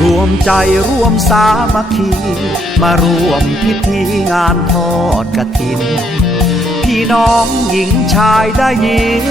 รวมใจร่วมสามัคคี มาร่วมพิธีงานทอดกฐิน พี่น้องหญิงชายได้ยิน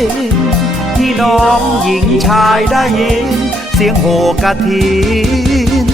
พี่น้องหญิงชายได้ยิน เสียงโห่กฐิน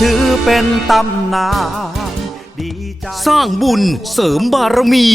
ถือเป็นตำนานสร้างบุญเสริมบารมี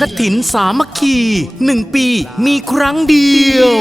กระถินสามัคคีหนึ่งปีมีครั้งเดียว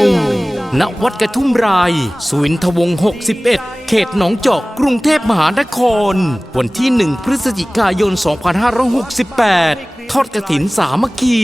ณวัดกระทุ่มราย สุวินทวงศ์61 เขตหนองจอก กรุงเทพมหานคร วันที่ 1 พฤศจิกายน 2568 ทอดกระถินสามัคคี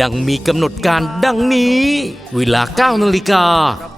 ดังมีกำหนดการดังนี้ เวลา 9 นาฬิกา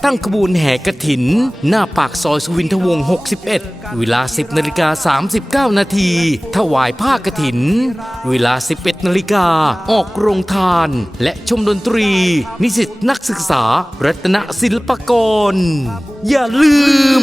ตั้งขบวนแห่กระถิน หน้าปากซอยสุวินทวงศ์ 61 เวลา 10 นาฬิกา 39 นาทีถวายผ้ากฐิน เวลา 11 นาฬิกา ออกโรงทาน และชมดนตรี นิสิตนักศึกษา รัตนศิลปกร อย่าลืม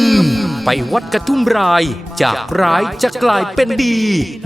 ไปวัดกระทุ่มราย จากร้ายจะกลายเป็นดี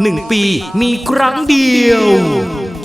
หนึ่งปีมีครั้งเดียว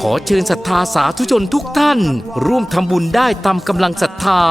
ขอเชิญศรัทธาสาธุชนทุกท่าน ร่วมทำบุญได้ตามกำลังศรัทธา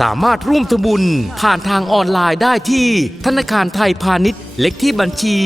สามารถร่วมทำบุญผ่านทางออนไลน์ได้ที่ธนาคารไทยพาณิชย์ เลขที่บัญชี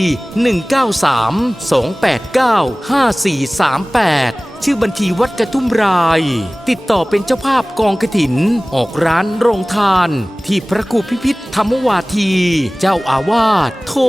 193-289-5438 ชื่อบัญชีวัดกระทุ่มราย ติดต่อเป็นเจ้าภาพกองกระถิน ออกร้านโรงทาน ที่พระครูพิพิธธรรมวาที เจ้าอาวาสโทร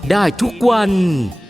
089-216-8497 ได้ทุกวัน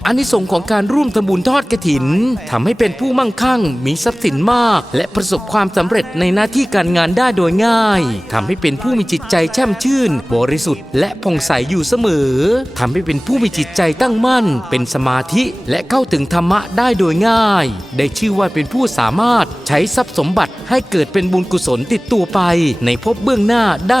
อานิสงของการร่วมทำบุญทอดกระถินทำให้เป็นผู้มั่งคั่ง มีทรัพย์สินมาก และประสบความสำเร็จในหน้าที่การงานได้โดยง่ายทำให้เป็นผู้มีจิตใจแช่มชื่น บริสุทธิ์และผ่องใสอยู่เสมอทำให้เป็นผู้มีจิตใจตั้งมั่น เป็นสมาธิและเข้าถึงธรรมะได้โดยง่าย ได้ชื่อว่าเป็นผู้สามารถใช้ทรัพย์สมบัติให้เกิดเป็นบุญกุศลติดตัวไป ในภพเบื้องหน้าได้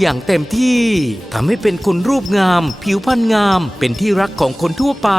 อย่างเต็มที่ทำให้เป็นคนรูปงาม ผิวพรรณงาม เป็นที่รักของคนทั่วไป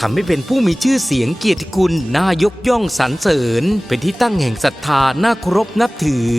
ทำให้เป็นผู้มีชื่อเสียงเกียรติคุณน่ายกย่องสรรเสริญ เป็นที่ตั้งแห่งศรัทธาน่าเคารพนับถือ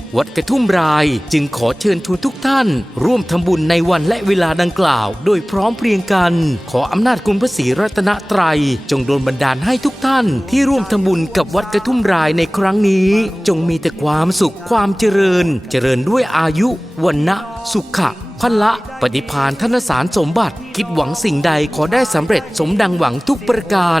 วัดกระทุ่มรายจึงขอเชิญชวนทุกท่าน ร่วมทำบุญในวันและเวลาดังกล่าว โดยพร้อมเพรียงกัน ขออำนาจคุณพระศรีรัตนตรัย จงโดนบันดาลให้ทุกท่าน ที่ร่วมทำบุญกับวัดกระทุ่มรายในครั้งนี้ จงมีแต่ความสุขความเจริญ เจริญด้วยอายุวันนะสุขะ พันละปฏิพานธนสารสมบัติ คิดหวังสิ่งใดขอได้สำเร็จสมดังหวังทุกประการ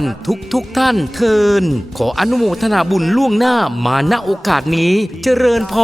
ทุกทุกท่านเทิน ขออนุโมทนาบุญล่วงหน้ามาณโอกาสนี้เจริญพ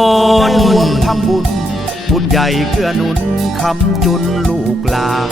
รร่วมรทำบุญ บุญใหญ่เกื้อหนุนคำจุนลูกหลาน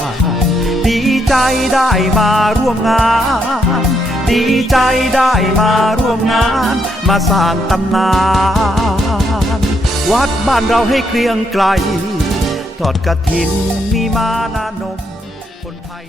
ดีใจได้มาร่วมงาน ดีใจได้มาร่วมงาน มาสร้างตำนาน วัดบ้านเราให้เกรียงไกล ทอดกระถินมีมานานมคนไทย